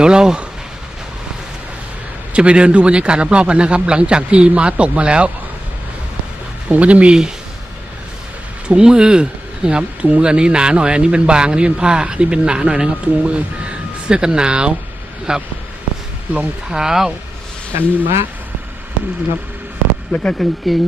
ดี๋ยวเรา จะไปเดินดูบรรยากาศรอบๆกันนะครับ หลังจากที่ม้าตกมาแล้ว ผมก็จะมี ถุงมือนะครับ ถุงมืออันนี้หนาหน่อย อันนี้เป็นบาง อันนี้เป็นผ้า อันนี้เป็นหนาหน่อยนะครับ ถุงมือเสื้อกันหนาวครับรองเท้า กันหิมะนะครับ แล้วก็กางเกง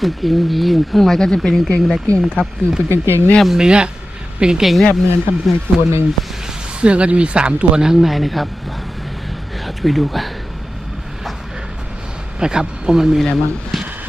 กางเกงยีนข้างในก็จะเป็นกางเกงแล็กกิ้งครับ คือเป็นกางเกงแนบเนื้อ เป็นกางเกงแนบเนื้อครับในตัวหนึ่ง เสื้อก็จะมีสามตัวนะข้างในนะครับเราจะไปดูกันไปครับเพราะมันมีอะไรบ้าง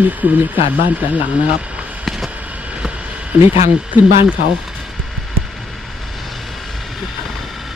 นี่คือบรรยากาศบ้านแต่หลังนะครับ อันนี้ทางขึ้นบ้านเขา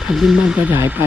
ทางขึ้นบ้านก็จะหายไป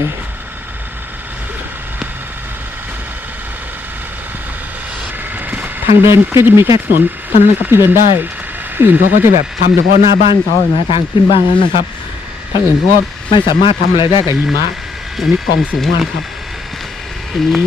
ทางเดินก็จะมีแค่ถนนเท่านั้นนะครับที่เดินได้อื่นเขาก็จะแบบทำเฉพาะหน้าบ้านเขาเห็นไหมทางขึ้นบ้านนั้นนะครับ ทางอื่นก็ไม่สามารถทำอะไรได้กับหิมะ อันนี้กองสูงมากครับ อันนี้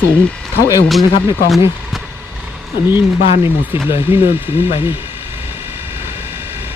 สูงเท่าเอวผมนะครับในกองนี้ อันนี้บ้านในหมดสิทธิ์เลยนี่เนินสูงขึ้นไปนี่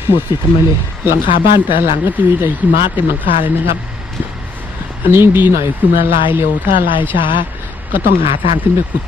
หมดสิทธิ์ทำไมเลย หลังคาบ้านแต่หลังก็จะมีแต่หิมะเต็มหลังคาเลยนะครับ อันนี้ยังดีหน่อยคือมันละลายเร็ว ถ้าละลายช้า ก็ต้องหาทางขึ้นไปขุด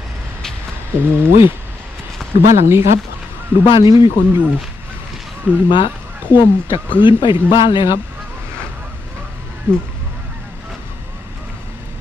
โอ้ยดูบ้านหลังนี้ครับ ดูบ้านนี้ไม่มีคนอยู่ดูหิมะ ท่วมจากพื้นไปถึงบ้านเลยครับ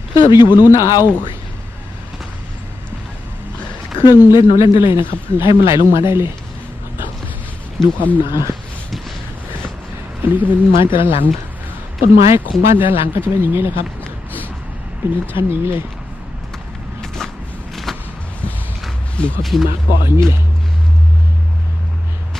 ถ้าเกิดไปอยู่บนนู้นนะเอา เครื่องเล่นเราเล่นได้เลยนะครับ ให้มันไหลลงมาได้เลย ดูความหนา อันนี้ก็เป็นไม้แต่ละหลัง ต้นไม้ของบ้านแต่ละหลังก็จะเป็นอย่างนี้แหละครับ เป็นชั้นๆอย่างนี้เลย ดูครับหิมะเกาะอย่างนี้เลย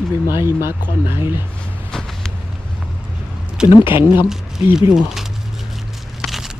ใบไม้หิมะเกาะหนาเลย เป็นน้ำแข็งนะครับดีไปดู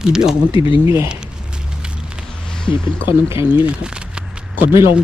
ดีไปออกมันติดเป็นอย่างนี้เลย นี่เป็นก้อนน้ำแข็งนี้เลยครับ กดไม่ลง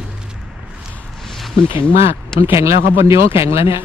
มันแข็งมาก มันแข็งแล้วครับวันเดียวก็แข็งแล้วเนี่ย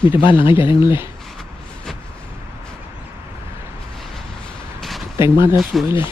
มีแต่บ้านหลังใหญ่ทั้งนั้นเลย แต่งบ้านแล้วสวยเลย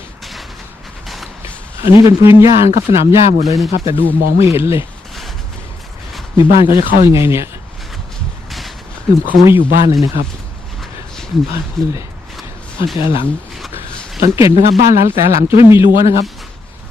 อันนี้เป็นพื้นหญ้านะครับสนามหญ้าหมดเลยนะครับ แต่ดูมองไม่เห็นเลย มีบ้านเขาจะเข้ายังไงเนี่ย คือเขาไม่อยู่บ้านเลยนะครับเป็นบ้านเขาเลยบ้านแต่ละหลัง สังเกตไหมครับบ้านหลังแต่ละหลังจะไม่มีรั้วนะครับ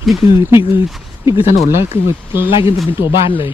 นี่คือนี่คือนี่คือถนนแล้วคือไล่ขึ้นไปเป็นตัวบ้านเลย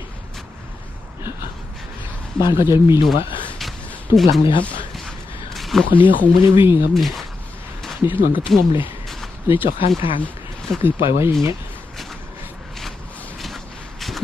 บ้านเขาจะไม่มีรั้วทุกหลังเลยครับรถคันนี้คงไม่ได้วิ่งครับเนี่ยนี่ถนนก็ท่วมเลยอันนี้จอดข้างทางก็คือปล่อยไว้อย่างเงี้ย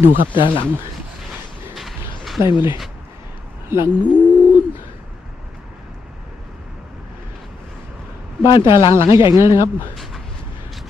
ดูครับแต่ละหลังไล่มาเลย หลังนู้น บ้านแต่หลังหลังใหญ่ๆงั้นนะครับ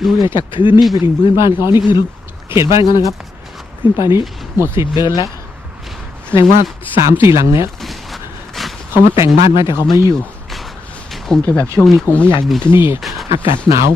ดูเลยจากพื้นนี่ไปถึงพื้นบ้านเขานี่คือเขตบ้านเขานะครับ ขึ้นไปนี้หมดสิทธิ์เดินแล้ว แสดงว่าสามสี่หลังเนี้ยเขามาแต่งบ้านไว้แต่เขาไม่อยู่ คงจะแบบช่วงนี้คงไม่อยากอยู่ที่นี่ อากาศหนาว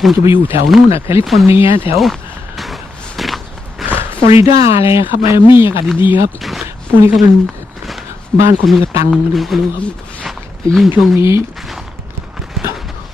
คงจะไปอยู่แถวนู่นอะแคลิฟอร์เนียแถวฟลอริดาอะไรครับไมอามี่อากาศดีๆครับ พวกนี้ก็เป็น บ้านคนมีกระตังดูก็รู้ครับแต่ยิ่งช่วงนี้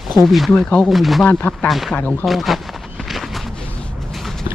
โควิดด้วยเขาคงมาอยู่บ้านพักต่างอากาศของเขาครับ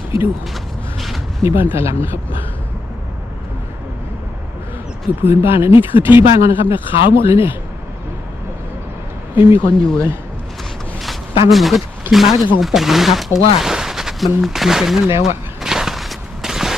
ไปดูนี่บ้านแต่หลังนะครับคือพื้นบ้านนะนี่คือที่บ้านเขานะครับเนี่ยขาวหมดเลยเนี่ย ไม่มีคนอยู่เลย ตามถนนก็ขี้ม้าจะสกปรกอยนะครับ เพราะว่ามันมันเป็นนั่นแล้วอะ่ะ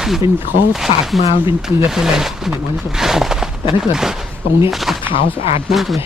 มันเป็นเขาตากมามันเป็นเกลือไปเลยเนี่ยมันจะสกปรก แต่ถ้าเกิดตรงเนี้ยขาวสะอาดมากเลย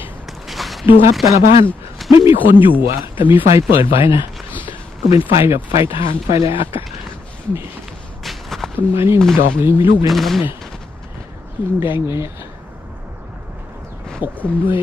ดูครับแต่ละบ้านไม่มีคนอยู่อะ แต่มีไฟเปิดไว้นะ ก็เป็นไฟแบบไฟทางไฟแรงอากาศนี่ต้นไม้นี่ยังมีดอกเลยมีลูกเลยนะครับเนี่ยยังแดงอยู่เลยเนี่ยปกคลุมด้วย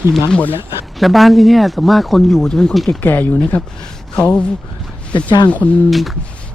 หิมะหมดแล้วแต่บ้านที่เนี่ยส่วนมากคนอยู่จะเป็นคนแก่ๆอยู่นะครับเขาจะจ้างคน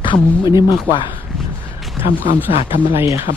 ทำอันนี้มากกว่าทำความสะอาดทำอะไรอะครับ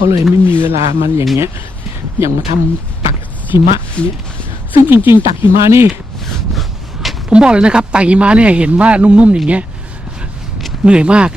เขาเลยไม่มีเวลามันอย่างเงี้ย อย่างมาทำตักหิมะเนี้ยซึ่งจริง ๆ ตักหิมะนี่ ผมบอกเลยนะครับตักหิมะเนี่ยเห็นว่านุ่มๆอย่างเงี้ย เหนื่อยมาก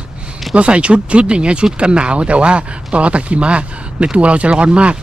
เราใส่ชุดชุดอย่างเงี้ยชุดกันหนาว แต่ว่าตอนเราตักหิมะในตัวเราจะร้อนมาก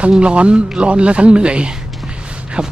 ทั้งร้อนร้อนและทั้งเหนื่อยครับ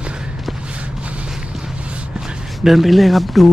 เดินไปเรื่อยครับดู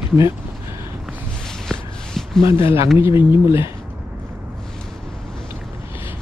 เห็นไหม บ้านแต่หลังนี่จะเป็นอย่างนี้หมดเลย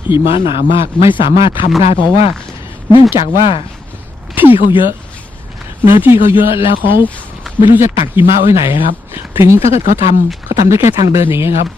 หิมะหนามากไม่สามารถทำได้ เพราะว่า เนื่องจากว่าที่เขาเยอะ เนื้อที่เขาเยอะแล้วเขาไม่รู้จะตักหิมะไว้ไหนครับ ถึงถ้าเกิดเขาทำเขาทำได้แค่ทางเดินอย่างเงี้ยครับ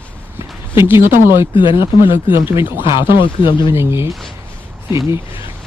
จริงๆก็ต้องโรยเกลือนะครับถ้าไม่โรยเกลือมันจะเป็นขาวๆถ้าโรยเกลือมันจะเป็นอย่างนี้ สีนี้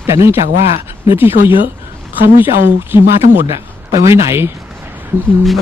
แต่เนื่องจากว่าเนื้อที่เขาเยอะเขาไม่รู้จะเอาหิมะทั้งหมดอะไปไว้ไหน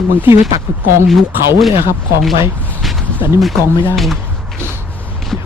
บางที่ไว้ตักกองภูเขาเลยครับ กองไว้ แต่นี่มันกองไม่ได้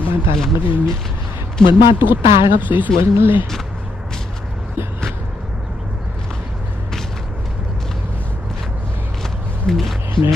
บ้านตาหลังก็จะอย่างนี้เหมือนบ้านตุ๊กตาเลยครับ สวยๆทั้งนั้นเลยเนี่ยเห็นไหม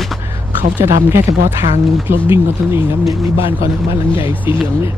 เขาจะทำแค่เฉพาะทางรถวิ่งเขาเท่านั้นเองครับเนี่ยนี่บ้านเขานะครับบ้านหลังใหญ่สีเหลืองเนี่ย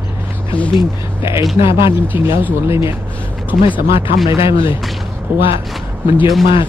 ทางรถวิ่ง แต่หน้าบ้านจริง ๆ แล้วสวนเลยเนี่ยเขาไม่สามารถทำอะไรได้มาเลย เพราะว่ามันเยอะมาก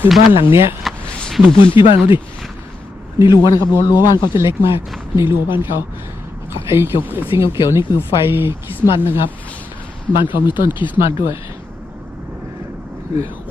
คือบ้านหลังเนี้ยดูพื้นที่บ้านเขาดินี่รั้วนะครับรั้วรั้วบ้านเขาจะเล็กมาก นี่รั้วบ้านเขาไอ้เขียวสิ่งเขียวนี่คือไฟคริสต์มาสนะครับ บ้านเขามีต้นคริสต์มาสด้วย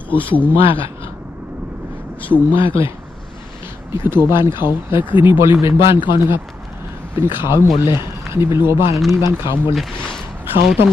โอ้สูงมากอะ่ะ สูงมากเลย นี่คือตัวบ้านเขาแล้วคือนี่บริเวณบ้านเขานะครับ เป็นขาวไปหมดเลย อันนี้เป็นรั้วบ้านอันนี้บ้านขาวหมดเลยเขาต้อง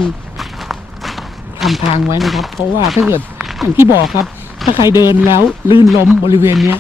ทำทางไว้นะครับ เพราะว่าถ้าเกิดอย่างที่บอกครับ ถ้าใครเดินแล้วลื่นล้มบริเวณเนี้ย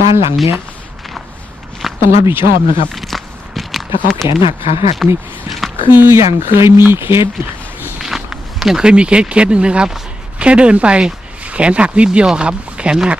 บ้านหลังเนี้ย ต้องรับผิดชอบนะครับ ถ้าเขาแขนหักขาหักนี่ คืออย่างเคยมีเคส อย่างเคยมีเคสเคสหนึ่งนะครับ แค่เดินไปแขนหักนิดเดียวครับ แขนหัก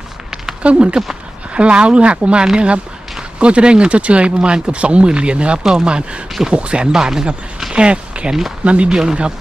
ก็เหมือนกับล้าวหรือหักประมาณเนี้ยครับ ก็จะได้เงินชดเชยประมาณเกือบสองหมื่นเหรียญนะครับ ก็ประมาณเกือบหกแสนบาทนะครับ แค่แขนนั้นนิดเดียวนะครับ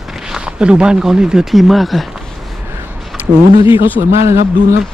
แล้วดูบ้านเขานี่เนื้อที่มากเลย โอ้โหเนื้อที่เขาสวยมากเลยครับ ดูนะครับ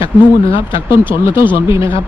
จากนู่นนะครับ จากต้นสนหรือต้นสนปีกนะครับ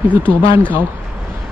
นี่คือตัวบ้านเขา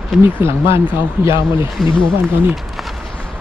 และนี่คือหลังบ้านเขายาวมาเลยนี่รั้วบ้านเขานี่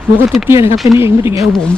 รั้วก็เตี้ยๆนะครับแค่นี้เองไม่ถึงเอวผม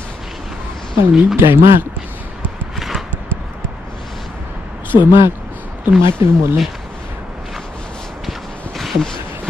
บ้านหลังนี้ใหญ่มาก สวยมากต้นไม้เต็มไปหมดเลยผม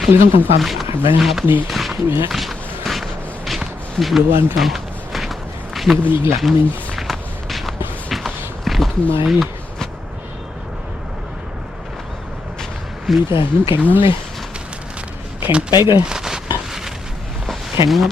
ก็เลยต้องทำความสะอาดไว้นะครับ นี่เห็นไหมฮะนี่คือรั้วบ้านเขานี่ก็เป็นอีกหลังหนึ่ง ต้นไม มีแต่น้ำแข็งนั้นเลย แข็งเป๊กเลย แข็งครับ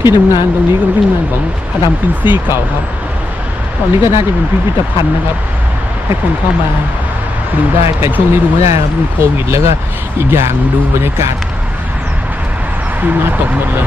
ที่ทำงานตรงนี้ก็เป็นที่ทำงานของอดัมพินซี่เก่าครับ ตอนนี้ก็น่าจะเป็นพิพิธภัณฑ์นะครับ ให้คนเข้ามาดูได้ แต่ช่วงนี้ดูไม่ได้ครับมันโควิด แล้วก็อีกอย่างดูบรรยากาศที่มาตกหมดเลย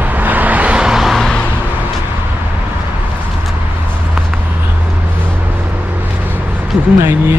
อยู่ข้างในนี้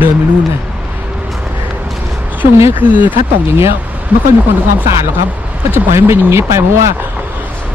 เดินไปนู่นเลยช่วงนี้คือถ้าตกอย่างเงี้ยไม่ค่อยมีคนทำความสะอาดหรอกครับ ก็จะปล่อยมันเป็นอย่างนี้ไปเพราะว่า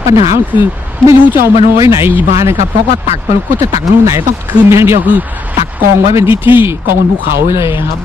ปัญหามันคือไม่รู้จะเอามันไว้ไหนหิมะนะครับ เพราะก็ตักไปก็จะตักตรงไหนต้องคือมีทางเดียวคือ ตักกองไว้เป็นที่ที่กองบนภูเขาไว้เลยครับ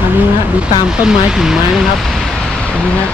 อันนี้ฮะดูตามต้นไม้กิ่งไม้นะครับอันนี้ฮะ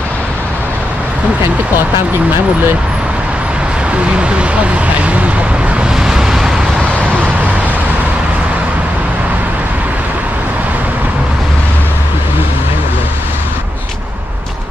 ต้นแข็งจะก่อตามกิ่งไม้หมดเลยดูนี่มันคือข้อสงสัยนี่ครับ มันจะมีต้นไม้หมดเลยอีกมาตก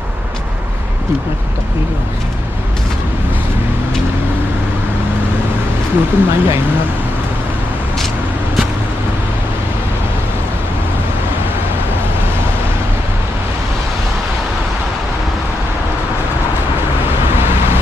นี่เลย ดูต้นไม้ใหญ่นะครับ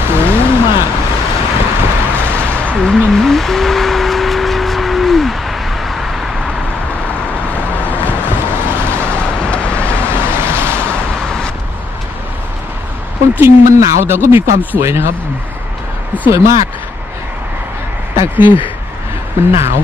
สูงมากสูงอย่างนี้ ความจริงมันหนาวแต่ก็มีความสวยนะครับ สวยมาก แต่คือมันหนาว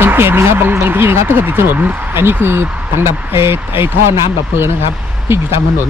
สังเกตนะครับบางบางทีนะครับถ้าเกิดติดถนน อันนี้คือถังดับไอไอท่อน้ำดับเพลิงนะครับ ที่อยู่ตามถนน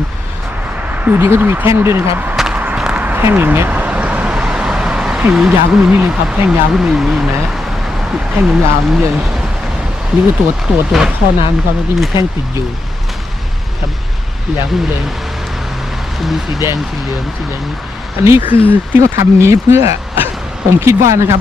ดูดีก็จะมีแท่งด้วยนะครับ แท่งอย่างเงี้ยแท่งยาวขึ้นมานี่เลยครับ แท่งยาวขึ้นมาอย่างนี้นะแท่งยาวนี่เลยนี่คือตัวตัวตัวท่อน้ำนะครับที่มีแท่งติดอยู่ ยาวขึ้นมาเลยจะมีสีแดงสีเหลืองสีแดงนี้ อันนี้คือที่เขาทำงนี้เพื่อ ผมคิดว่านะครับ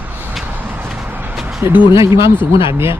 เดี๋ยวดูนะครับหิมะมันสูงขนาดเนี้ย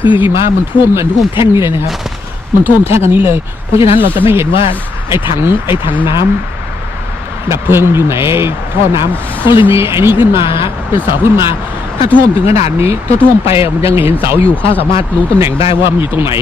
คือหิมะมันท่วมมันท่วมแท่งนี้เลยนะครับ มันท่วมแท่งอันนี้เลย เพราะฉะนั้นเราจะไม่เห็นว่าไอ้ถังไอ้ถังน้ำดับเพลิงอยู่ไหนท่อน้ำก็เลยมีไอ้นี้ขึ้นมาฮะเป็นเสาขึ้นมา ถ้าท่วมถึงขนาดนี้ถ้าท่วมไปมันยังเห็นเสาอยู่เขาสามารถรู้ตำแหน่งได้ว่ามันอยู่ตรงไหน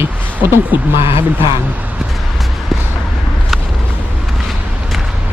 ก็ต้องขุดมาให้เป็นทาง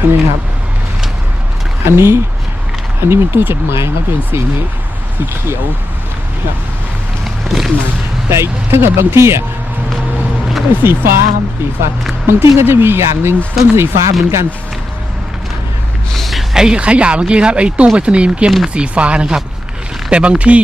อันนี้ครับ อันนี้ อันนี้เป็นตู้จดหมายครับเป็นสีนี้ สีเขียวครับตู้จดหมายแต่ถ้าเกิดบางที่อะสีฟ้าครับสีฟ้า บางที่ก็จะมีอย่างหนึ่งต้นสีฟ้าเหมือนกัน ไอ้ขยะเมื่อกี้ครับไอ้ตู้ไปรษณีย์เมื่อกี้มันสีฟ้านะครับ แต่บางที่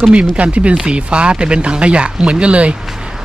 ก็มีเหมือนกันที่เป็นสีฟ้า แต่เป็นถังขยะเหมือนกันเลย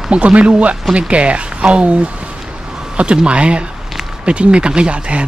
บางคนไม่รู้อะคนแก่เอา เอาจดหมายไปทิ้งในถังขยะแทน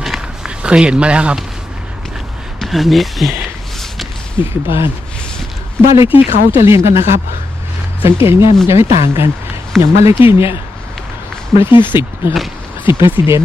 เคยเห็นมาแล้วครับ อันนี้นี่นี่คือบ้าน บ้านเลขที่เขาจะเรียงกันนะครับ สังเกตง่ายมันจะไม่ต่างกัน อย่างบ้านเลขที่เนี้ยบ้านเลขที่สิบนะครับสิบเพรสิเดน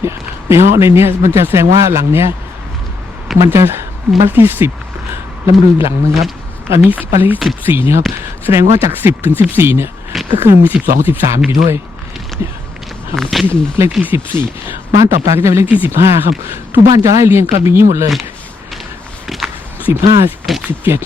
เนี่ยในห้องในเนี้ยมันจะแสดงว่าหลังเนี้ยมันจะบ้านเลขที่สิบแล้วมาดูหลังนึงครับ อันนี้บ้านเลขที่สิบสี่นะครับ แสดงว่าจากสิบถึงสิบสี่เนี่ย ก็คือมีสิบสองสิบสามอยู่ด้วย หลังที่ถึงเลขที่สิบสี่บ้านต่อไปก็จะเป็นเลขที่สิบห้าครับ ทุกบ้านจะไล่เรียงกันอย่างนี้หมดเลยสิบห้าสิบหกสิบเจ็ด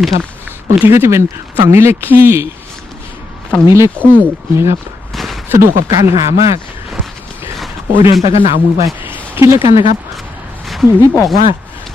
นะครับบางทีก็จะเป็นฝั่งนี้เลขขี้ ฝั่งนี้เลขคู่นะครับ สะดวกกับการหามาก โอ้ยเดินไปก็หนาวมือไป คิดแล้วกันนะครับอย่างที่บอกว่า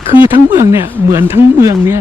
คือทั้งเมืองเนี่ยเหมือนทั้งเมืองเนี่ย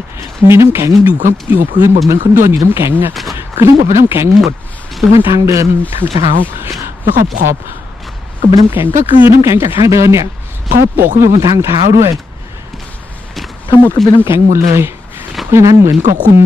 มีน้ำแข็งอยู่ครับอยู่กับพื้นหมดเหมือนคนเดินอยู่น้ำแข็งอะคือทั้งหมดเป็นน้ำแข็งหมดเป็นทางเดินทางเท้า แล้วก็ขอบก็เป็นน้ำแข็งก็คือน้ำแข็งจากทางเดินเนี่ยก็โปะขึ้นไปบนทางเท้าด้วย ทั้งหมดก็เป็นน้ำแข็งหมดเลย เพราะฉะนั้นเหมือนกับคุณ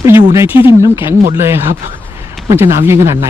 ไปอยู่ในที่ที่มีน้ำแข็งหมดเลยครับ มันจะหนาวเย็นขนาดไหน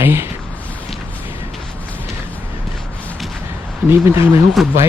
อันนี้เป็นทางเดินเขาขุดไว้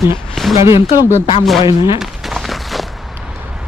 เนี่ยเวลาเดินก็ต้องเดินตามรอยนะฮะ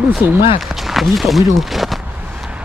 มันสูงมาก ผมจะจบให้ดู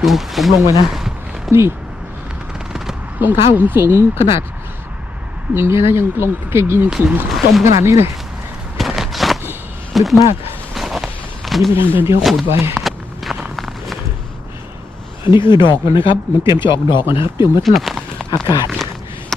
ดู ผมลงไปนะ นี่ รองเท้าผมสูงขนาด อย่างเงี้ยนะยังลงเก่งยินยังสูงจมขนาดนี้เลยลึกมากอันนี้เป็นทางเดินที่เขาขุดไว้ อันนี้คือดอกมันนะครับ มันเตรียมจะออกดอกนะครับ เตรียมไว้สำหรับอากาศ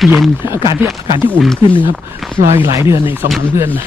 เย็นอากาศที่อากาศที่อุ่นขึ้นนะครับรออีกหลายเดือนในสองสามเดือนนะ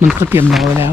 มันก็เตรียมรอไว้แล้ว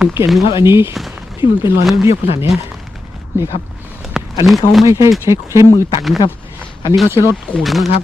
สังเกตไหมครับ อันนี้ที่มันเป็นรอยเรียบๆขนาดเนี้ยนี่ครับ อันนี้เขาไม่ใช่ใช้ใช้มือตักนะครับ อันนี้เขาใช้รถขูดนะครับ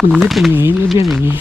มันได้เป็นอย่างนี้เรียบๆอย่างนี้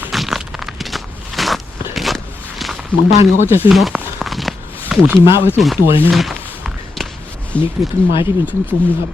บางบ้านเขาก็จะซื้อรถขูดหิมะไว้ส่วนตัวเลยนะครับอันนี้คือต้นไม้ที่เป็นซุ้มๆนะครับ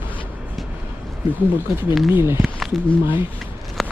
อยู่ข้างบนก็จะเป็นนี่เลยต้นไม้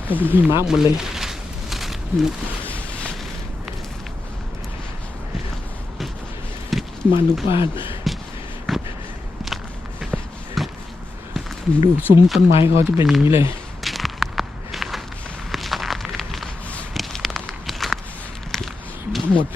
ก็เป็นหิมะหมดเลยมาดูบ้าน ดูซุ้มต้นไม้เขาจะเป็นอย่างนี้เลย หมด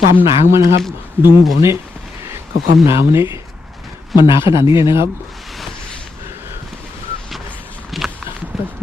ความหนาของมันนะครับ ดูผมนี่กับความหนามันนี่มันหนาขนาดนี้เลยนะครับ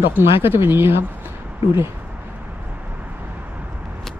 ดอกไม้ก็จะเป็นอย่างนี้ครับ ดูดิ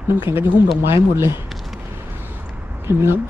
น้ำแข็งก็จะหุ้มดอกไม้หมดเลย เห็นไหมครับ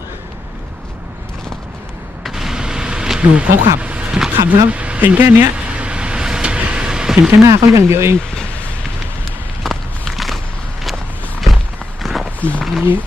ดูเขาขับ ขับนะครับ เห็นแค่เนี้ย เห็นแค่หน้าเขาอย่างเดียวเองนนี้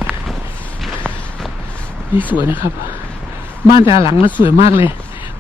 นี่สวยนะครับ บ้านแต่หลังแล้วสวยมากเลย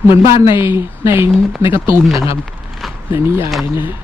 เหมือนบ้านในในในการ์ตูนนะครับ ในนิยายเลยนะฮะ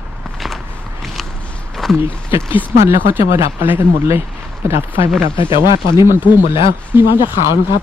นี่จะคริสต์มาสแล้วเขาจะประดับอะไรกันหมดเลย ประดับไฟประดับอะไรแต่ว่าตอนนี้มันทุ่มหมดแล้ว นี่ม้าจะขาวนะครับ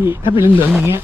นี่ถ้าเป็นเหลืองๆอย่างเงี้ย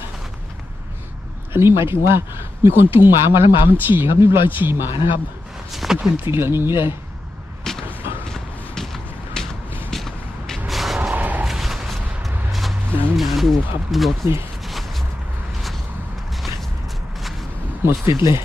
อันนี้หมายถึงว่ามีคนจูงหมามาแล้วหมามันฉี่ครับนี่รอยฉี่หมานะครับเป็นสีเหลืองอย่างนี้เลยหนาไม่หนาดูครับรถนี่หมดสิทธิ์เลย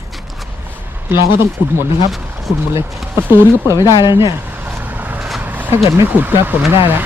เราก็ต้องขุดหมดนะครับ ขุดหมดเลย ประตูนี่ก็เปิดไม่ได้แล้วเนี่ย ถ้าเกิดไม่ขุดก็เปิดไม่ได้แล้ว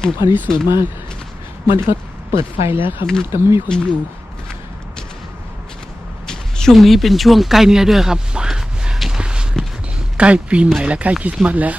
หมู่พันธุ์นี้สวยมาก มันที่เขาเปิดไฟแล้วครับ แต่ไม่มีคนอยู่ ช่วงนี้เป็นช่วงใกล้นี้แล้วด้วยครับ ใกล้ปีใหม่และใกล้คริสต์มาสแล้ว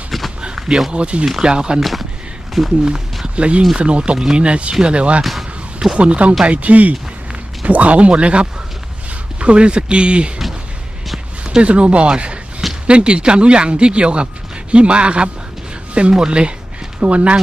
เดี๋ยวเขาก็จะหยุดยาวกันและยิ่งสโนตกอย่างนี้นะ เชื่อเลยว่า ทุกคนจะต้องไปที่ภูเขาหมดเลยครับ เพื่อไปเล่นสกีเล่นสโนบอร์ด เล่นกิจกรรมทุกอย่างที่เกี่ยวกับหิมะครับ เต็มหมดเลยไม่ว่านั่ง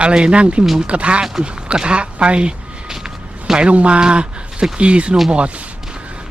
อะไรนั่งที่มันกระทะกระทะไปไหลลงมาสกีสโนบอร์ด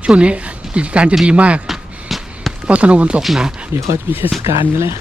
ช่วงนี้กิจการจะดีมากผราะถนนมันตกหนาเดี๋ยวก็จะมีเทศกาลกันแล้ว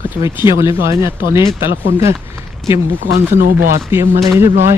ก็จะไปเที่ยวกันเรียบร้อยเนี่ย ตอนนี้แต่ละคนก็เตรียมอุปกรณ์สโนว์บอร์ดเตรียมอะไรเรียบร้อย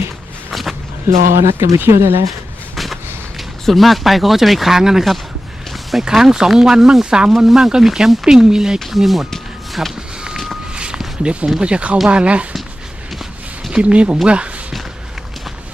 รอนัดกันไปเที่ยวได้แล้ว ส่วนมากไปเขาก็จะไปค้างกันนะครับ ไปค้างสองวันมั่งสามวันมั่งก็มีแคมปิ้งมีอะไรกินกันหมดครับ เดี๋ยวผมก็จะเข้าบ้านแล้ว คลิปนี้ผมก็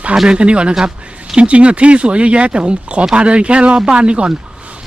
พาเดินแค่นี้ก่อนนะครับ จริงๆอะที่สวยเยอะแยะแต่ผมขอพาเดินแค่รอบบ้านนี้ก่อน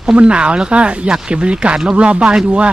เพราะมันหนาวแล้วก็อยากเก็บบรรยากาศรอบๆบ้านให้ดูว่า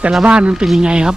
แต่ละบ้านมันเป็นยังไงครับ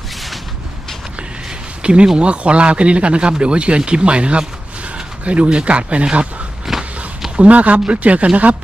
คลิปนี้ผมก็ขอลาแค่นี้แล้วกันนะครับ เดี๋ยวไว้เจอกันคลิปใหม่นะครับให้ดูบรรยากาศไปนะครับ ขอบคุณมากครับแล้วเจอกันนะครับ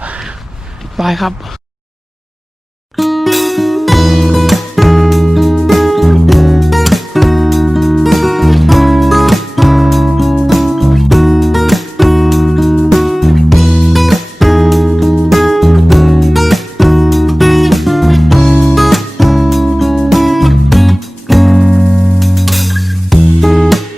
บายครับ